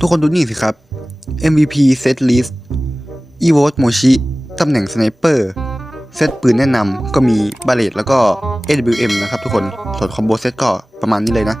ทุกคนดูนี่สิครับ MVP Set List e v o t Mochi ตำแหน่งสไนเปอร์เซตปืนแนะนำก็มีบาเลตแล้วก็ AWM นะครับทุกคนส่วนคอมโบเซตก็ประมาณนี้เลยนะ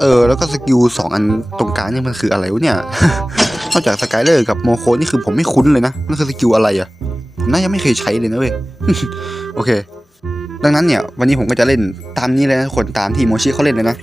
เออ แล้วก็สกิลสองอันตรงกลางนี่มันคืออะไรวะเนี่ย นอกจากสกายเลอร์กับโมโคนี่คือผมไม่คุ้นเลยนะนั่นคือสกิลอะไรอะ่ะผมน่าจะไม่เคยใช้เลยนะเว้ย โอเค ดังนั้นเนี่ย วันนี้ผมก็จะเล่นตามนี้เลยนะทุกคนตามที่โมชิเขาเล่นเลยนะ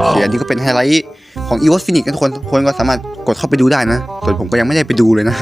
โอเคอันนี้ก็เป็นไฮไลท์ ของ e v o s Phoenix นะทุกคนทุกคนก็สามารถกดเข้าไปดูได้นะส่วนผมก็ยังไม่ได้ไปดูเลยนะ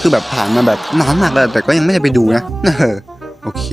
คือแบบผ่านมาแบบนานมากแล้วแต่ก็ยังไม่ได้ไปดูนะโอเค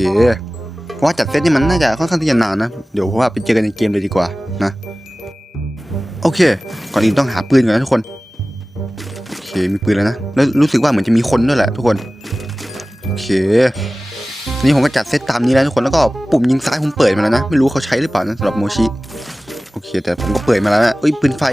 เพราะว่าจัดเซตนี่มันน่าจะค่อนข้างที่จะนานนะ เดี๋ยวเพราะว่าไปเจอกันในเกมเลยดีกว่านะ โอเค ก่อนอื่นต้องหาปืนก่อนนะทุกคน โอเค มีปืนแล้วนะ แล้วรู้สึกว่าเหมือนจะมีคนด้วยแหละทุกคน โอเค นี่ผมก็จัดเซตตามนี้แล้วทุกคน แล้วก็ปุ่มยิงซ้ายผมเปิดมาแล้วนะ ไม่รู้เขาใช้หรือเปล่านะสำหรับโมชิ โอเค แต่ผมก็เปิดมาแล้วนะเอ้ยปืนไฟ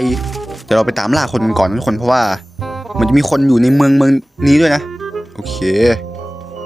เดี๋ยวเราไปตามล่าคนก่อนทุกคนเพราะว่า มันจะมีคนอยู่ในเมืองเมืองนี้ด้วยนะโอเค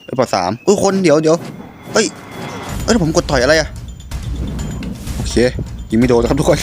เอ้ยปอสามเอ้ยคนเดี๋ยวเดี๋ยวเอ้ยเอ้ยผมกดต่อยอะไรอะโอเคยิงไม่โดนนะครับทุกคน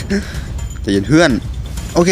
ใจะเย็นเพื่อนโอเค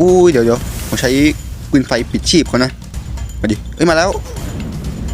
อุ้ยเดี๋ยวเดี๋ยวผมใช้ปืนไฟปิดชีพเขานะมาดิเอ้ยมาแล้ว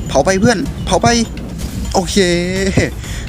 เผาไปเพื่อน เผาไป โอเค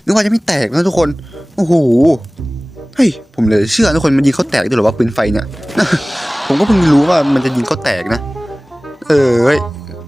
นึกว่าจะไม่แตกนะทุกคน โอ้โห เฮ้ยผมเลยเชื่อทุกคนมันยิงเขาแตกด้วยหรอว่าปืนไฟเนี่ยผมก็เพิ่งรู้ว่ามันจะยิงเขาแตกนะ เออเฮ้ย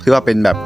ถือว่าเป็นแบบ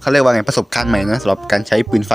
เขาเรียกว่าไงประสบการณ์ใหม่นะสำหรับการใช้ปืนไฟ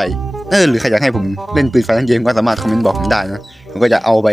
เออหรือใครอยากให้ผมเล่นปืนไฟทั้งเกมก็สามารถคอมเมนต์บอกผมได้นะผมก็จะเอาไป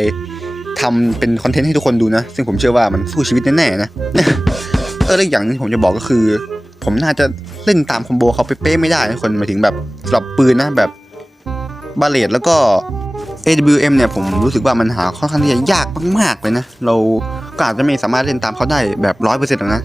ทำเป็นคอนเทนต์ให้ทุกคนดูนะ ซึ่งผมเชื่อว่ามันสู้ชีวิตแน่ๆนะเออแล้วอีกอย่างหนึงผมจะบอกก็คือ ผมน่าจะเล่นตามคอมโบเขาเป๊ะไม่ได้นะทุกคนหมายถึงแบบสำหรับปืนนะแบบบาเลตแล้วก็ AWM เนี่ยผมรู้สึกว่ามันหาค่อนข้างที่จะยากมากๆเลยนะ เราก็อาจจะไม่สามารถเล่นตามเขาได้แบบร้อยเปอร์เซ็นต์หรอกนะ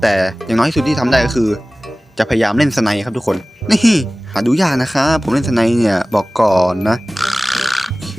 แต่อย่างน้อยที่สุดที่ทำได้ก็คือ จะพยายามเล่นสไนด์ครับทุกคน นี่หาดูยากนะครับผมเล่นสไนด์เนี่ยบอกก่อนนะ โอเค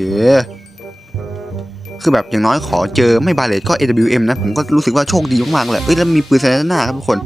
คือแบบอย่างน้อยขอเจอไม่บาเลตก็ AWM นะ ผมก็รู้สึกว่าโชคดีมากๆเลยเอ้ยแล้วมีปืนสไนด์หน้าครับทุกคน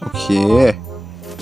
โอเค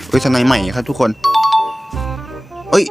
เอ้ยสไนด์ใหม่ครับทุกคนเอ้ย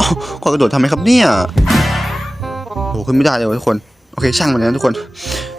อ้าวขอกระโดดทำไมครับเนี่ยโอ้โหขึ้นไม่ได้เลยทุกคน โอเคช่างมันนะทุกคน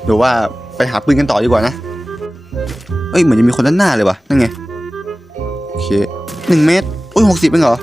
เดี๋ยวว่าไปหาปืนกันต่อดีกว่านะ เอ้ยเหมือนจะมีคนด้านหน้าเลยว่ะ นั่นไง โอเคหนึ่งเมตรอุ้ยหกสิบเองเหรอ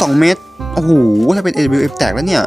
สองเมตร โอ้โห ถ้าเป็น AWF แตกแล้วเนี่ย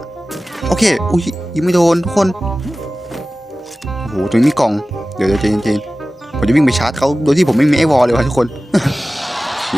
โอเค อุ้ยยิงไม่โดนทุกคน โอ้โห ตรงนี้มีกล่อง เดี๋ยวเดี๋ยวใจเย็นผมจะวิ่งไปชาร์จเขาโดยที่ผมไม่มีไอวอลเลยวะทุกคน โอเค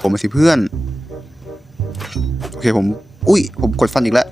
ผมมาสิเพื่อน เคผม อุ้ย ผมกดฟันอีกแล้ว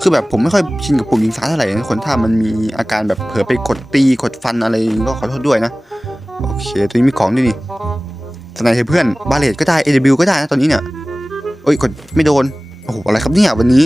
คือแบบผมไม่ค่อยชินกับปุ่มยิงซ้ายเท่าไหร่นะคนถ้ามันมีอาการแบบเผลอไปกดตีกดฟันอะไรก็ขอโทษด้วยนะ โอเค ตัวนี้มีของด้วยนี่สไนเปอร์เพื่อนบาเลตก็ได้ AW ก็ได้นะตอนนี้เนี่ยเอ้ยกดไม่โดน โอ้โหอะไรครับเนี่ยวันนี้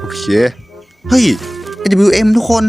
โอเค เฮ้ย AWM ทุกคน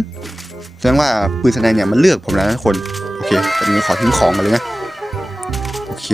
แสดงว่าปืนสไนเนี่ยมันเลือกผมแล้วนะทุกคน โอเคตอนนี้ขอทิ้งของมาเลยนะ โอเค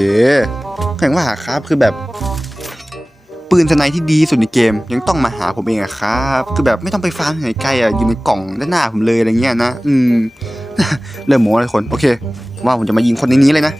แข่งว่าครับคือแบบ ปืนสไนที่ดีสุดในเกม ยังต้องมาหาผมเองอะครับ คือแบบไม่ต้องไปฟาร์มไหนไกลอะอยู่ในกล่องด้านหน้าผมเลยอะไรเงี้ยนะอืมเริ่มโม้เลยคนโอเค ว่าผมจะมายิงคนในนี้เลยนะ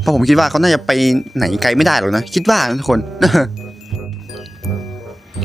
เพราะผมคิดว่าเขาน่าจะไปไหนไกลไม่ได้หรอกนะคิดว่านะทุกคน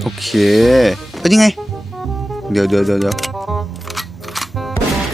โอเคเอ้ยยังไง เดี๋ยวเดี๋ยวเดี๋ยว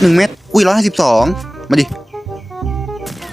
หนึ่งเม็ดอุ้ยร้อยห้าสิบสองมาดิ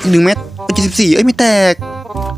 อีกหนึ่งเม็ดเจ็ดสิบสี่เอ้ยไม่แตก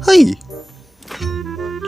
เฮ้ย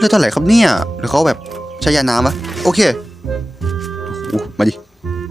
ลือดเท่าไหร่ครับเนี่ยหรือเขาแบบใช้ยาน้ำปะโอเคโอ้มาดิ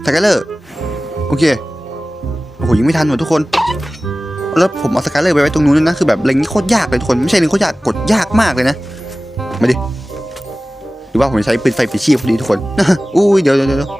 สกายเลอร์โอเคโอ้โหยิงไม่ทันหมดทุกคน แล้วผมเอาสกายเลอร์ไปไว้ตรงนู้นนะคือแบบเล็งนี่โคตรยากเลยทุกคนไม่ใช่เล็งโคตรยากกดยากมากเลยนะมาดิหรือว่าผมใช้ปืนไฟปิดชีพพอดีทุกคนอุ้ยเดี๋ยวเดี๋ยวเดี๋ยว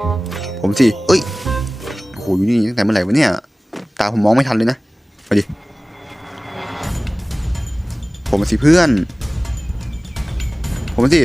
ผมสิเอ้ยโอ้โหอยู่นี่ตั้งแต่เมื่อไหร่วะเนี่ยตาผมมองไม่ทันเลยนะมาดิผมสิเพื่อน ผมสิ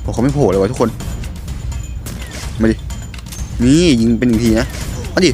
โอ้เขาไม่โผล่เลยวะทุกคน มาดิ นี่ยิงเป็นหนึ่งทีนะ มาดิ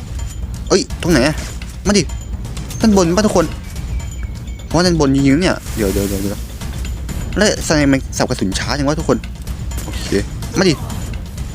เอ้ย ตรงไหนอะมาดิด้านบนป่ะทุกคนเพราะว่าด้านบนยิงๆเนี่ย เดี๋ยวเดี๋ยวเดี๋ยวเดี๋ยวแล้วสไนมันสับกระสุนช้าจังวะทุกคน โอเค มาดิ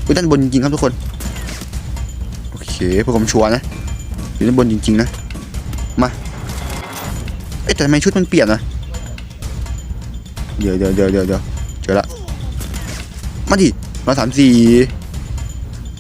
ไปด้านบนจริงๆครับทุกคน โอเคเพื่อความชัวร์นะ อยู่ด้านบนจริงๆนะ มา เอ๊ะแต่ทำไมชุดมันเปลี่ยนนะ เดี๋ยวเดี๋ยวเดี๋ยวเดี๋ยวเดี๋ยวเจอละมาดิร้อยสามสี่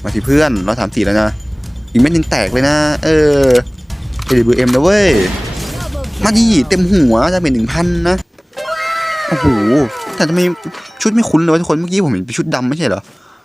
มาสิเพื่อนร้อยสามสี่แล้วนะ อีกเม็ดหนึ่งแตกเลยนะ เออ AWM นะเว้ย มาดิเต็มหัวจะเป็นหนึ่งพันนะ โอ้โห แต่ทำไมชุดไม่คุ้นเลยวะทุกคน เมื่อกี้ผมเห็นเป็นชุดดำไม่ใช่เหรอ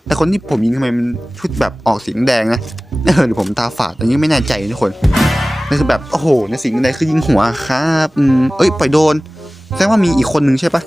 แต่คนที่ผมยิงทำไมมันชุดแบบออกสีแดงนะ เออหรือผมตาฝาดอันนี้ไม่แน่ใจทุกคนนี่คือแบบ โอ้โหในสีแดคือยิงหัวครับ อืม เอ้ย ปล่อยโดน แสดงว่ามีอีกคนนึงใช่ปะ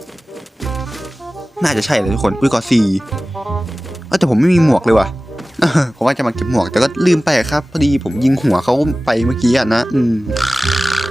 น่าจะใช่เลยทุกคน อุ้ยกอสี่เออแต่ผมไม่มีหมวกเลยว่ะผมว่าจะมาเก็บหมวกแต่ก็ลืมไปครับ พอดีผมยิงหัวเขาไปเมื่อกี้อะนะอืม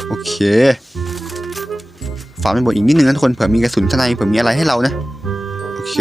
โอเคฝากเป็นบทอีกนิดนึงนะทุกคนเผื่อมีกระสุนข้างในเผื่อมีอะไรให้เรานะโอเค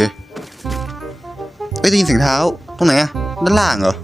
เอ้ยได้ยินเสียงเท้าตรงไหนอะด้านล่างเหรอ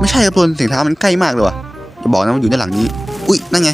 ไม่ใช่ครับทุกคนเสียงเท้ามันใกล้มากเลยว่ะจะบอกนะว่าอยู่ด้านหลังนี้ อุ้ยนั่นไง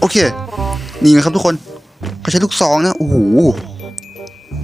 โอเค นี่นะครับทุกคนเขาใช้ลูกซองนะโอ้โห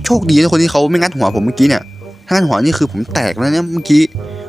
โชคดีนะคนที่เขาไม่งัดหัวผมเมื่อกี้เนี่ย ถ้างัดหัวนี่คือผมแตกแล้วเนี่ยเมื่อกี้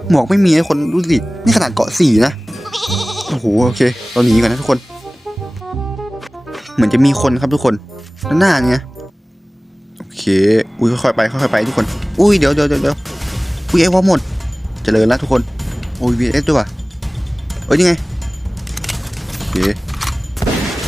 หมวกไม่มีนะคนดูสินี่ขนาดเกาะสี่นะ โอ้โหโอเค เราหนีก่อนนะทุกคน เหมือนจะมีคนครับทุกคนด้านหน้าเนี่ยโอเค อุ้ยค่อยๆไปค่อยๆไปทุกคน อุ้ยเดี๋ยวเดี๋ยวเดี๋ยวอุ้ยไอ้วอหมด เจริญแล้วทุกคน โอ้ยวีเอสด้วยว่ะเอ้ยนี่ไงโอเค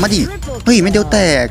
มาดิ เฮ้ยไม่เดียวแตก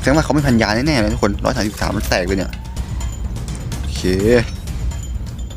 แสดงว่าเขาไม่พันยาแน่ๆเลยทุกคนร้อยสามสิบสามมันแตกเลยเนี่ย ค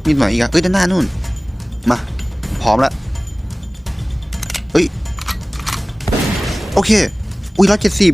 มีหน่อยอีกอะเอ้ยด้านหน้านู่น มา พร้อมแล้วเฮ้ย โอเค อุ้ยร้อยเจ็ดสิบ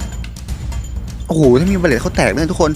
โอ้โห ถ้ามีบัลเลตเขาแตกเลยทุกคน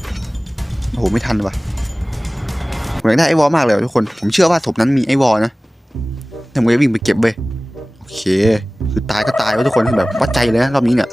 โอ้โห ไม่ทันว่ะผมอยากได้ไอวอลมากเลยทุกคน ผมเชื่อว่าศพนั้นมีไอวอลนะแต่ผมจะวิ่งไปเก็บเว้ยโอเค คือตายก็ตายว้ทุกคนแบบวัดใจเลยนะรอบนี้เนี่ย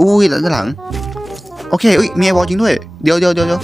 อุ้ยด้านหลัง โอเคอุ้ยมีไอวอลจริงด้วย เดียวเดี๋ยวเดี๋ยวเดี๋ยว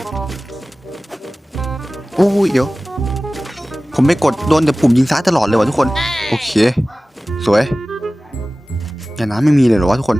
อุ้ยเดี๋ยว ผมไปกดโดนแต่ปุ่มยิงซ้ายตลอดเลยว่ะทุกคน โอเค สวยอย่าน้ำไม่มีเลยเหรอวะทุกคน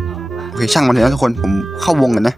โอเคช่างมันเถอะนะทุกคน ผมเข้าวงกันนะ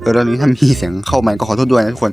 เออตอนนี้ถ้ามีเสียงเข้ามาก็ขอโทษด้วยนะทุกคน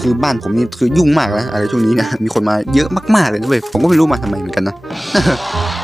คือบ้านผมนี่คือยุ่งมากนะอะไรช่วงนี้เนี่ย มีคนมาเยอะมากๆเลยด้วยผมก็ไม่รู้มาทำไมเหมือนกันนะ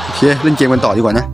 โอเคเล่นเกมกันต่อดีกว่านะ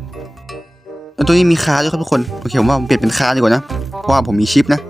ตัวนี้มีคาด้วยครับทุกคน โอเคผมว่าผมเปลี่ยนเป็นคาดีกว่านะ เพราะว่าผมมีชิปนะ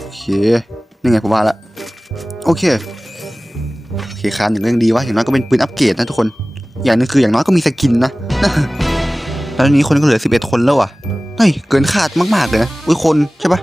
โอเค นี่ไงผมว่าละ โอเค โอเคคาร์หนึ่งเรื่องดีวะอย่างน้อยก็เป็นปืนอัปเกรดนะทุกคน อย่างนึงคืออย่างน้อยก็มีสกินนะตอนนี้คนก็เหลือสิบเอ็ดคนแล้วอะเฮ้ยเกินคาดมากๆเลยนะอุ้ยคนใช่ปะ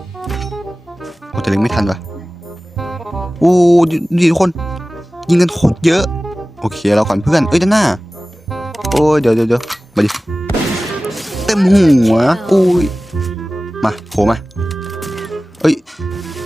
โอ้แต่เล็งไม่ทันวะโอ้ดูดิทุกคน ยิงกันโคตรเยอะ โอเคเราก่อนเพื่อน เอ้ยด้านหน้า โอ้ยเดี๋ยวเดี๋ยวเดี๋ยวมาดิ เต็มหัวอุ้ยมาโผล่มาเอ้ย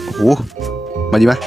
โอ้โหมาดิมา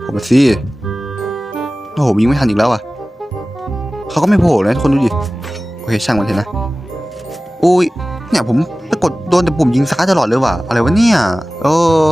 โผล่มาสิ โอ้โหยิงไม่ทันอีกแล้วอะเขาก็ไม่โผล่เลยนะทุกคนดูดิโอเคช่างมันเถอะนะอุ้ยเนี่ยผมไปกดโดนแต่ปุ่มยิงซ้ายตลอดเลยว่ะอะไรวะเนี่ยเออ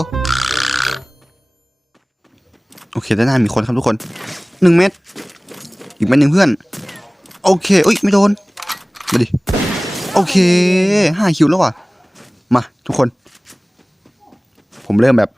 โอเคด้านหน้ามีคนครับทุกคนหนึ่งเม็ดอีกเม็ดหนึ่งเพื่อน โอเคเอ้ยไม่โดนมาดิโอเคห้าคิวแล้วว่ะมาทุกคน ผมเริ่มแบบ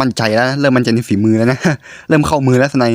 มั่นใจแล้วเริ่มมั่นใจในฝีมือแล้วนะเริ่มเข้ามือแล้วสไน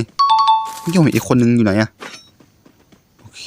นี่ผมเห็นอีกคนนึงอยู่ไหนอะโอเค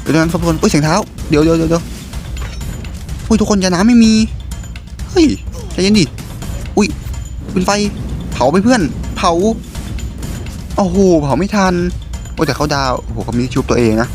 เดี๋ยวนั้นทุกคนอุ้ยเสียงเท้าเดี๋ยวเดี๋ยวเดี๋ยวเดี๋ยวอุ้ยทุกคนยาน้ำไม่มีเฮ้ยใจเย็นดิอุ้ยเป็นไฟเผาไปเพื่อนเผาโอ้โหเผาไม่ทันโอ้แต่เขาดาวโอ้โหเขามีชุบตัวเองนะ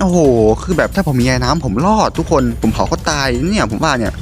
โอ้โห คือแบบถ้าผมมียาน้ำผมรอดทุกคน ผมเผาเขาตายเนี่ยผมว่าเนี่ย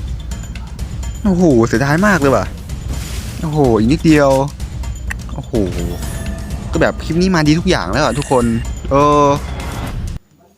โอ้โห เสียดายมากเลยว่ะ โอ้โห อีกนิดเดียว โอ้โห ก็แบบคลิปนี้มาดีทุกอย่างแล้วอะทุกคน เออ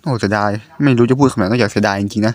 โอ้เสียดาย ไม่รู้จะพูดคำไหนนอกจากเสียดายจริงๆนะ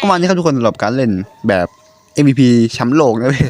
ประมาณนี้ครับทุกคนสำหรับการเล่นแบบ MVP แชมป์โลกนะเว้ย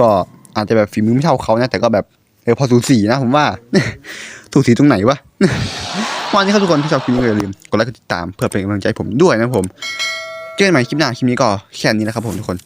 ก็อาจจะแบบฝีมือไม่เท่าเขานะ แต่ก็แบบเออพอสูสีนะผมว่า สูสีตรงไหนวะประมาณนี้ครับทุกคนที่ชอบคลิปนี้ก็อย่าลืมกดไลค์กดติดตามเพื่อเป็นกำลังใจผมด้วยนะผม เจอกันใหม่คลิปหน้าคลิปนี้ก็แค่นี้นะครับผมทุกคน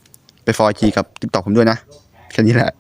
ไปฟอร์จีกับติ๊กต็อกผมด้วยนะ แค่นี้แหละ